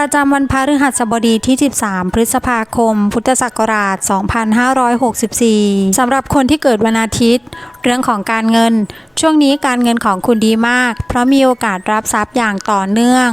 ประจำวันพฤหัสบดีที่ 13 พฤษภาคม พุทธศักราช 2564 สำหรับคนที่เกิดวันอาทิตย์ เรื่องของการเงิน ช่วงนี้การเงินของคุณดีมาก เพราะมีโอกาสรับทรัพย์อย่างต่อเนื่อง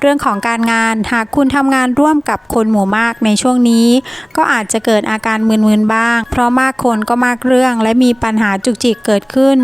เรื่องของการงานหากคุณทำงานร่วมกับคนหมู่มากในช่วงนี้ ก็อาจจะเกิดอาการมึนๆบ้าง เพราะมากคนก็มากเรื่อง และมีปัญหาจุกจิกเกิดขึ้น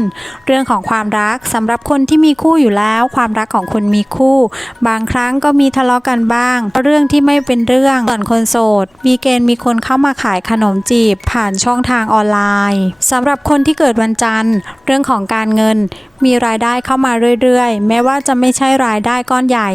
เรื่องของความรักสำหรับคนที่มีคู่อยู่แล้ว ความรักของคุณมีคู่ บางครั้งก็มีทะเลาะกันบ้างเรื่องที่ไม่เป็นเรื่องส่วนคนโสด มีเกณฑ์มีคนเข้ามาขายขนมจีบ ผ่านช่องทางออนไลน์สำหรับคนที่เกิดวันจันทร์ เรื่องของการเงิน มีรายได้เข้ามาเรื่อยๆ แม้ว่าจะไม่ใช่รายได้ก้อนใหญ่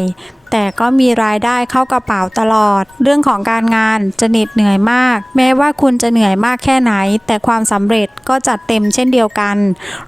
แต่ก็มีรายได้เข้ากระเป๋าตลอด เรื่องของการงานจะเหน็ดเหนื่อยมาก แม้ว่าคุณจะเหนื่อยมากแค่ไหน แต่ความสำเร็จก็จัดเต็มเช่นเดียวกัน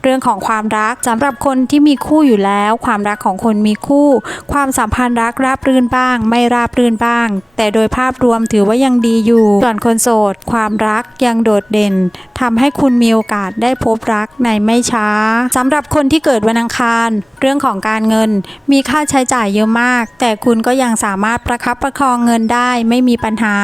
เรื่องของความรักสำหรับคนที่มีคู่อยู่แล้ว ความรักของคนมีคู่ ความสัมพันธ์รักราบรื่นบ้าง ไม่ราบรื่นบ้าง แต่โดยภาพรวมถือว่ายังดีอยู่ ส่วนคนโสด ความรักยังโดดเด่นทำให้คุณมีโอกาสได้พบรักในไม่ช้าสำหรับคนที่เกิดวันอังคาร เรื่องของการเงินมีค่าใช้จ่ายเยอะมาก แต่คุณก็ยังสามารถประคับประคองเงินได้ไม่มีปัญหา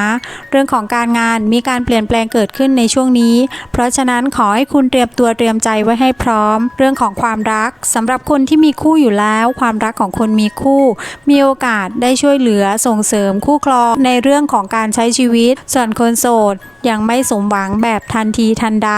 เรื่องของการงานมีการเปลี่ยนแปลงเกิดขึ้นในช่วงนี้ เพราะฉะนั้นขอให้คุณเตรียมตัวเตรียมใจไว้ให้พร้อม เรื่องของความรักสำหรับคนที่มีคู่อยู่แล้ว ความรักของคนมีคู่ มีโอกาสได้ช่วยเหลือส่งเสริมคู่ครองในเรื่องของการใช้ชีวิต ส่วนคนโสดยังไม่สมหวังแบบทันทีทันใด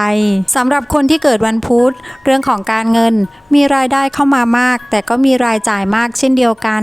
สำหรับคนที่เกิดวันพุธ เรื่องของการเงินมีรายได้เข้ามามากแต่ก็มีรายจ่ายมากเช่นเดียวกัน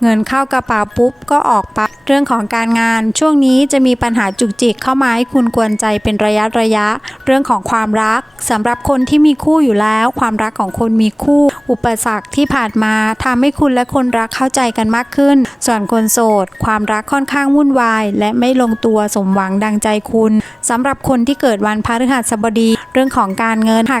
เงินเข้ากระเป๋าปุ๊บก็ออกปั๊บ เรื่องของการงานช่วงนี้จะมีปัญหาจุกจิกเข้ามาให้คุณกวนใจเป็นระยะระยะ เรื่องของความรักสำหรับคนที่มีคู่อยู่แล้ว ความรักของคนมีคู่ อุปสรรคที่ผ่านมาทำให้คุณและคนรักเข้าใจกันมากขึ้น ส่วนคนโสด ความรักค่อนข้างวุ่นวาย และไม่ลงตัวสมหวังดังใจคุณสำหรับคนที่เกิดวันพฤหัสบดี เรื่องของการเงินหา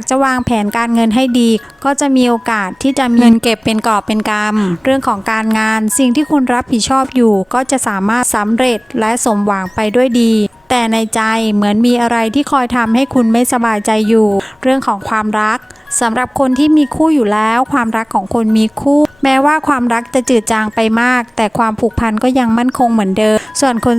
กจะวางแผนการเงินให้ดี ก็จะมีโอกาสที่จะมีเงินเก็บเป็นกอบเป็นกำเรื่องของการงาน สิ่งที่คุณรับผิดชอบอยู่ก็จะสาามารถสำเร็จและสมหวังไปด้วยดี แต่ในใจเหมือนมีอะไรที่คอยทำให้คุณไม่สบายใจอยู่ เรื่องของความรัก สำหรับคนที่มีคู่อยู่แล้ว ความรักของคนมีคู่ แม้ว่าความรักจะจืดจางไปมาก แต่ความผูกพันก็ยังมั่นคงเหมือนเดิม ส่วนคน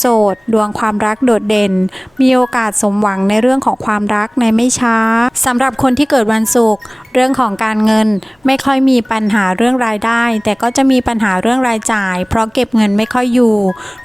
โสด ดวงความรักโดดเด่น มีโอกาสสมหวังในเรื่องของความรักในไม่ช้าสำหรับคนที่เกิดวันศุกร์เรื่องของการเงินไม่ค่อยมีปัญหาเรื่องรายได้ แต่ก็จะมีปัญหาเรื่องรายจ่าย เพราะเก็บเงินไม่ค่อยอยู่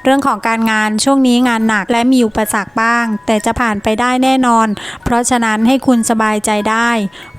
เรื่องของการงานช่วงนี้งานหนักและมีอุปสรรคบ้าง แต่จะผ่านไปได้แน่นอน เพราะฉะนั้นให้คุณสบายใจได้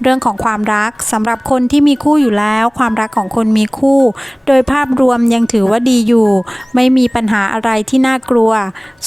เรื่องของความรักสำหรับคนที่มีคู่อยู่แล้ว ความรักของคนมีคู่ โดยภาพรวมยังถือว่าดีอยู่ ไม่มีปัญหาอะไรที่น่ากลัว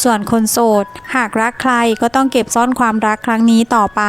ส่วนคนโสด หากรักใครก็ต้องเก็บซ่อนความรักครั้งนี้ต่อไป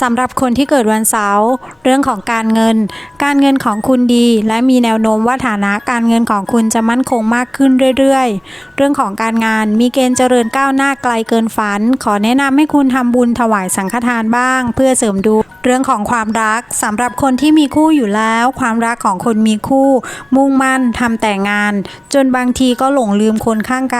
สำหรับคนที่เกิดวันเสาร์เรื่องของการเงิน การเงินของคุณดี และมีแนวโน้มว่าฐานะการเงินของคุณจะมั่นคงมากขึ้นเรื่อยๆ เรื่องของการงานมีเกณฑ์เจริญก้าวหน้าไกลเกินฝัน ขอแนะนำให้คุณทำบุญถวายสังฆทานบ้าง เพื่อเสริมดวงเรื่องของความรักสำหรับคนที่มีคู่อยู่แล้ว ความรักของคนมีคู่ มุ่งมั่นทำแต่งาน จนบางทีก็หลงลืมคนข้างก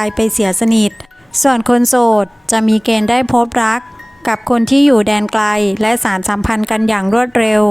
ายไปเสียสนิท ส่วนคนโสดจะมีเกณฑ์ได้พบรัก กับคนที่อยู่แดนไกลและสารสัมพันธ์กันอย่างรวดเร็ว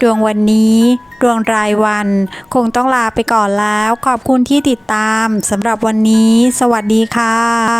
ดวงวันนี้ ดวงรายวัน คงต้องลาไปก่อนแล้ว ขอบคุณที่ติดตามสำหรับวันนี้ สวัสดีค่ะ